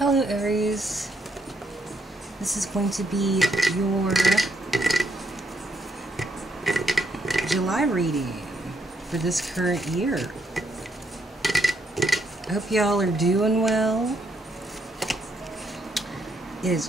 Hello, Aries. This is going to be your July reading for this current year. I hope y'all are doing well. It is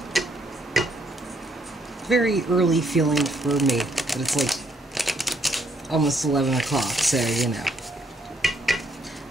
very early feeling for me, but it's like almost 11 o'clock, so you know.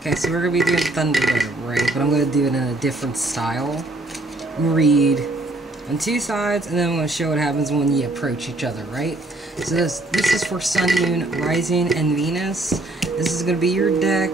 Okay, so we're going to be doing Thunder right? But I'm going to do it in a different style. Read on two sides, and then I'm going to show what happens when you approach each other, right? So this, this is for Sun, Moon, Rising, and Venus. This is going to be your deck.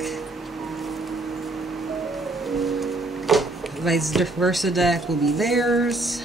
Vice versa deck will be theirs.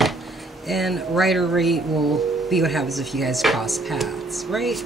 And Rider Waite will be what happens if you guys cross paths, right?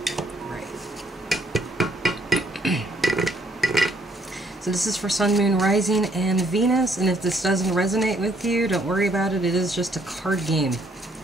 So this is for Sun, Moon, Rising, and Venus. And if this doesn't resonate with you, don't worry about it. It is just a card game,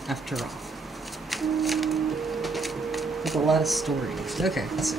after all. With a lot of stories. Okay, so...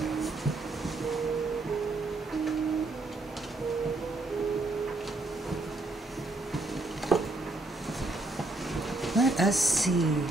Let us see.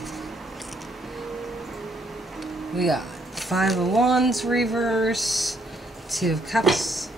We got Five of Wands reverse, Two of Cups,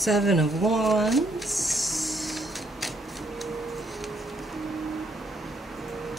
Seven of Wands.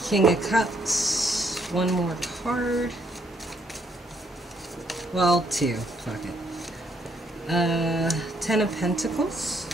King of Cups. One more card. Well, two. Fuck it. Uh, Ten of Pentacles.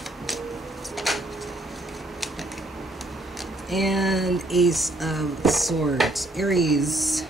And Ace of Swords. Aries.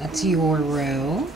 That's your row.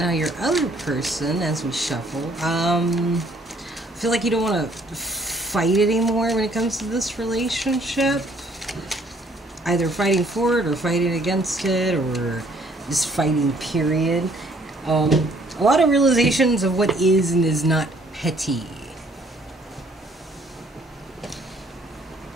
Now your other person, as we shuffle, um, I feel like you don't want to fight anymore when it comes to this relationship. Either fighting for it or fighting against it or just fighting period. Um, a lot of realizations of what is and is not petty.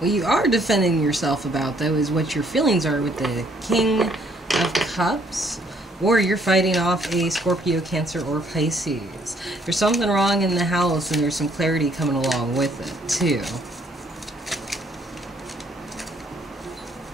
What you are defending yourself about, though, is what your feelings are with the King of Cups or you're fighting off a Scorpio, Cancer, or Pisces. There's something wrong in the house and there's some clarity coming along with it, too.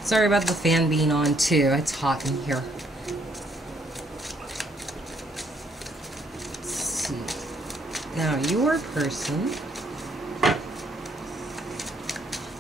Sorry about the fan being on, too. It's hot in here. Let's see. Now, your person...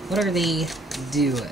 What are they doing?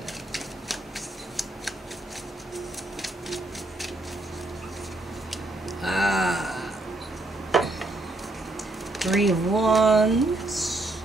Three of Wands.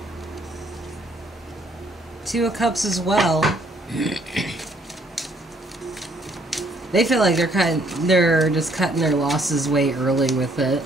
Two of Cups as well. they feel like they're cutting, they're just cutting their losses way early with it.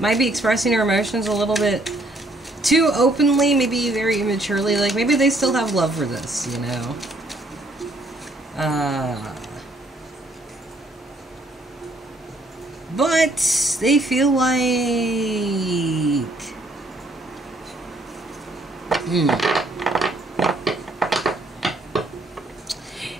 Might be expressing their emotions a little bit too openly, maybe very immaturely. Like, maybe they still have love for this, you know? Uh... But they feel like... Hmm.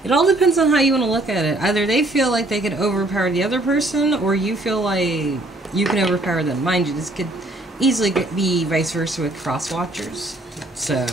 It all depends on how you want to look at it. Either they feel like they could overpower the other person, or you feel like you can overpower them. Mind you, this could easily be vice versa with cross watchers. So,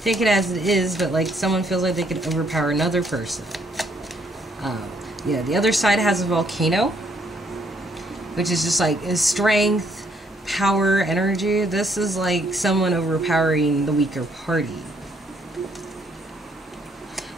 take it as it is, but like someone feels like they could overpower another person. Um, yeah, the other side has a volcano which is just like strength, power, energy. This is like someone overpowering the weaker party.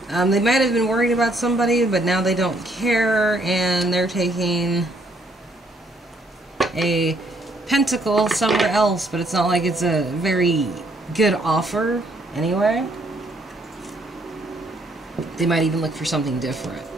Um, they might have been worried about somebody, but now they don't care, and they're taking a pentacle somewhere else, but it's not like it's a very good offer anyway. They might even look for something different.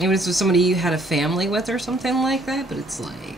It was with somebody you had a family with or something like that, but it's like...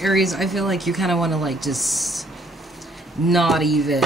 Aries, I feel like you kind of want to, like, just not even...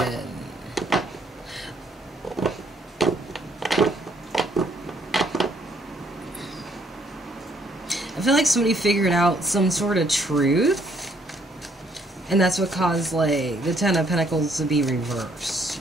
I feel like somebody figured out some sort of truth And that's what caused, like, the Ten of Pentacles to be reversed.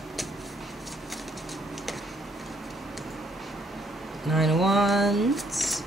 Nine of Wands.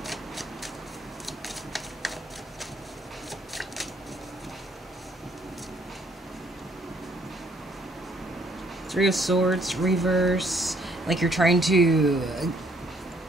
Three of Swords, reverse. Like you're trying to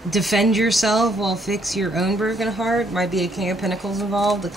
defend yourself while fix your own broken heart. Might be a King of Pentacles involved, a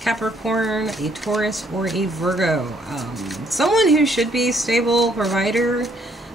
Capricorn, a Taurus, or a Virgo. Um, someone who should be stable provider,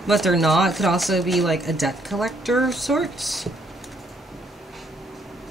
but they're not. Could also be like a debt collector of sorts.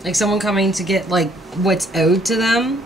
Like someone coming to get like what's owed to them.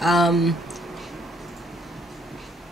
Um,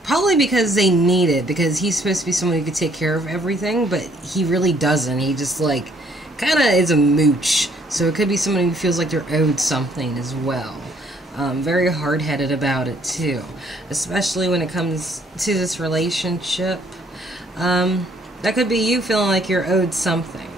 Probably because they need it, because he's supposed to be someone who could take care of everything, but he really doesn't. He just, like, kind of is a mooch. So it could be someone who feels like they're owed something as well. Um, very hard headed about it, too. Especially when it comes to this relationship. Um, that could be you feeling like you're owed something,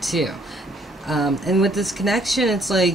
too. Um, and with this connection, it's like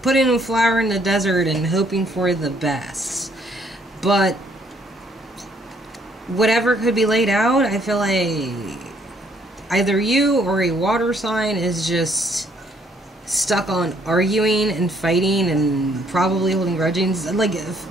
putting a flower in the desert and hoping for the best but whatever could be laid out, I feel like either you or a water sign is just stuck on arguing and fighting and probably holding grudges. Like, if,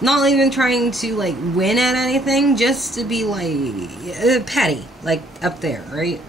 not even trying to like win at anything, just to be like uh, petty, like up there, right?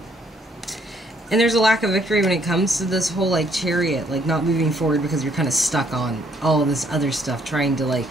And there's a lack of victory when it comes to this whole like chariot, like not moving forward because you're kind of stuck on all this other stuff, trying to like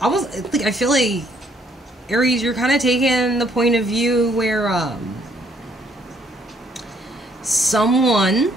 I was like, I feel like Aries, you're kind of taking the point of view where um, someone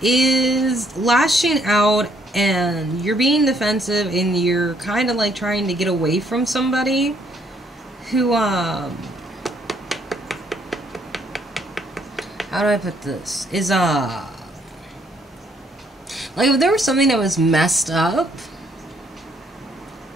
is lashing out and you're being defensive and you're kind of like trying to get away from somebody who um how do I put this? Is uh like if there was something that was messed up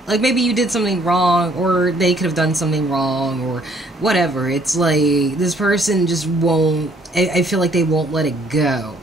like maybe you did something wrong, or they could have done something wrong, or whatever. It's like this person just won't. I, I feel like they won't let it go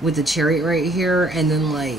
with the chariot right here, and then like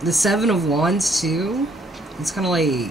the seven of wands too. It's kind of like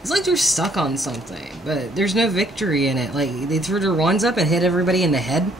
it's like they're stuck on something, but there's no victory in it. Like they threw their wands up and hit everybody in the head.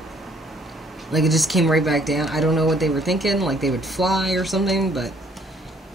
Like it just came right back down. I don't know what they were thinking, like they would fly or something, but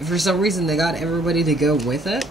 for some reason they got everybody to go with it.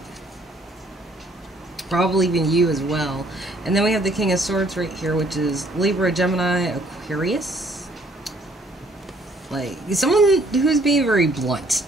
Probably even you as well. And then we have the King of Swords right here, which is Libra, Gemini, Aquarius. Like, someone who's being very blunt.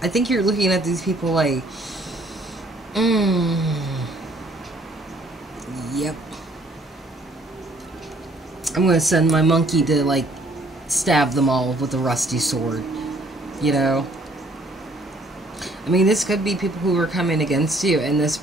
I think you're looking at these people like, mmm, yep. I'm gonna send my monkey to, like, stab them all with a rusty sword. You know? I mean, this could be people who are coming against you, and this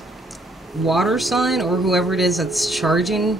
water sign, or whoever it is that's charging,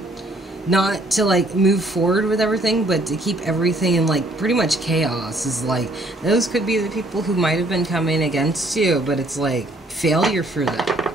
not to, like, move forward with everything, but to keep everything in, like, pretty much chaos, is, like, those could be the people who might have been coming against you, but it's, like, failure for them.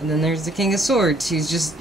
And then there's the King of Swords, who's just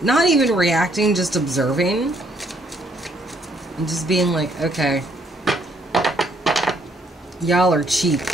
not even reacting, just observing. And just being like, okay. Y'all are cheap.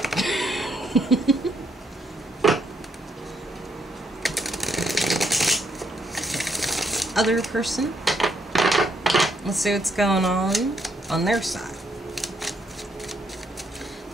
Other person. Let's see what's going on on their side.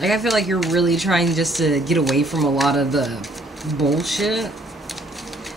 Like, I feel like you're really trying just to get away from a lot of the bullshit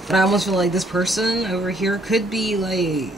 but I almost feel like this person over here could be like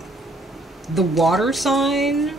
the water sign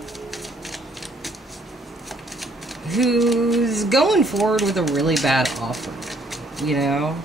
who's going forward with a really bad offer, you know?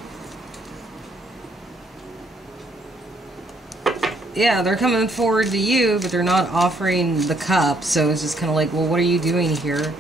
Yeah, they're coming forward to you, but they're not offering the cup, so it's just kind of like, well, what are you doing here?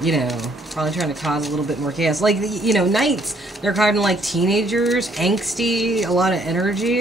You know, probably trying to cause a little bit more chaos. Like, you know, knights, they're kind of like teenagers, angsty, a lot of energy.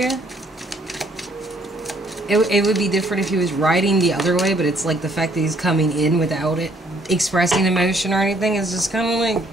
It, it would be different if he was riding the other way, but it's like the fact that he's coming in without it expressing emotion or anything is just kind of like,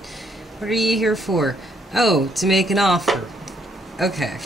what are you here for? Oh, to make an offer. Okay.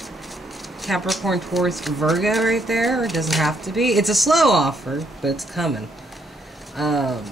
Capricorn, Taurus, Virgo right there. It doesn't have to be. It's a slow offer, but it's coming. Um,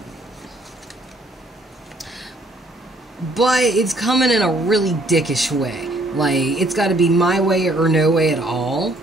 but it's coming in a really dickish way. Like, it's got to be my way or no way at all.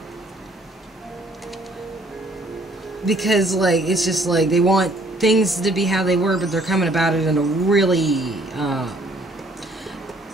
Because, like, it's just like they want things to be how they were, but they're coming about it in a really um,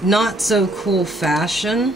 not so cool fashion.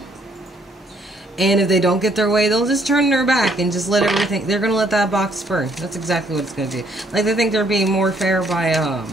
And if they don't get their way, they'll just turn their back and just let everything. They're gonna let that box burn. That's exactly what it's gonna do. Like they think they're being more fair by um,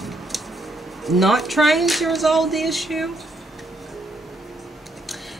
not trying to resolve the issue.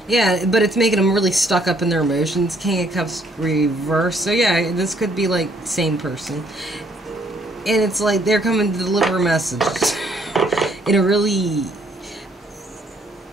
Yeah, but it's making them really stuck up in their emotions. King of Cups reverse. So yeah, this could be like same person. And it's like they're coming to deliver a message in a really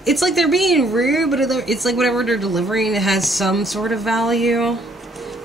it's like they're being rude, but it's like whatever they're delivering has some sort of value.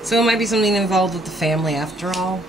So it might be something involved with the family after all.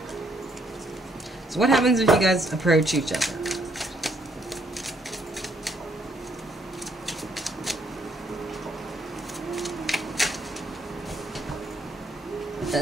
So what happens if you guys approach each other?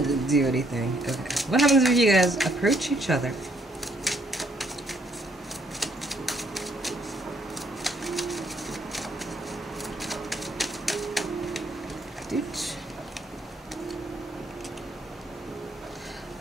Didn't do anything. Okay. What happens if you guys approach each other?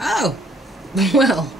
Oh! Well,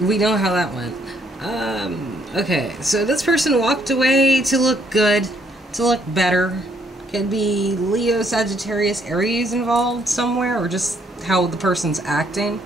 we know how that went. Um, okay, so this person walked away to look good, to look better. Could be Leo, Sagittarius, Aries involved somewhere, or just how the person's acting.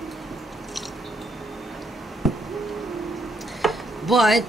But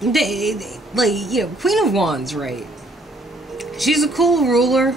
they, they, like you know, Queen of Wands, right? She's a cool ruler,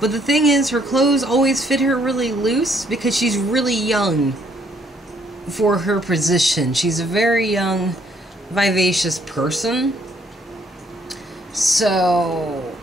but the thing is, her clothes always fit her really loose because she's really young for her position. She's a very young, vivacious person. So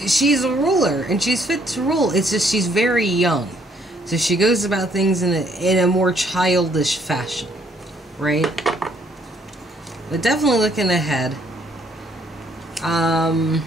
she's a ruler and she's fit to rule. It's just she's very young. So she goes about things in a in a more childish fashion. Right? But definitely looking ahead. Um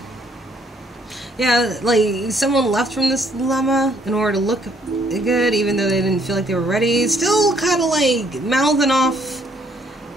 yeah, like someone left from this dilemma in order to look good, even though they didn't feel like they were ready. Still kind of like mouthing off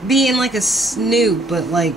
being like a snoop, but like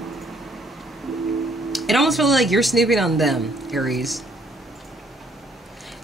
it almost felt like you're snooping on them, Aries.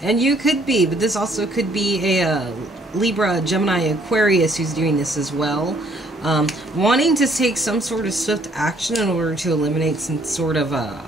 And you could be, but this also could be a uh, Libra, Gemini, Aquarius who's doing this as well. Um, wanting to take some sort of swift action in order to eliminate some sort of uh,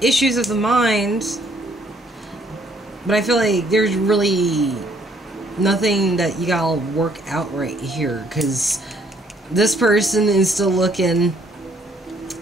issues of the mind. But I feel like there's really nothing that you gotta work out right here because this person is still looking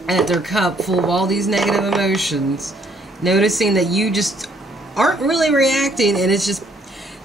at their cup full of all these negative emotions, noticing that you just aren't really reacting and it's just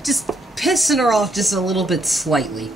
just pissing her off just a little bit slightly.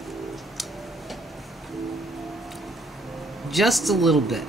Just a little bit.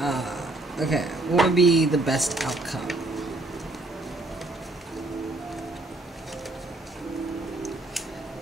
Uh, Okay, what would be the best outcome?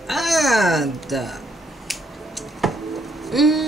Ah, duh. Mm,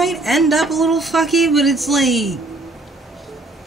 might end up a little fucky, but it's like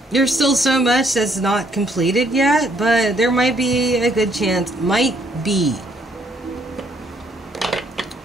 there's still so much that's not completed yet, but there might be a good chance, might be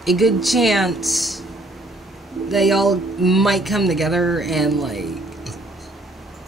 a good chance they all might come together and like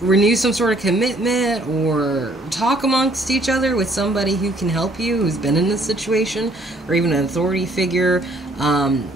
renew some sort of commitment or talk amongst each other with somebody who can help you who's been in this situation or even an authority figure. Um,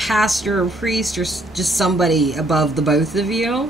pastor or priest or just somebody above the both of you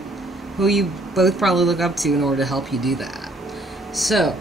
who you both probably look up to in order to help you do that so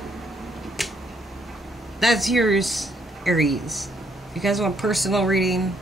that's yours aries you guys want personal reading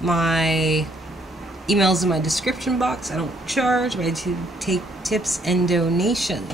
my Emails in my description box. I don't charge, but I do take tips and donations.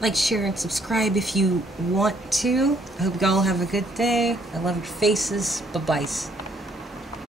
Like, share, and subscribe if you want to. I hope you all have a good day. I love your faces. Bye-bye.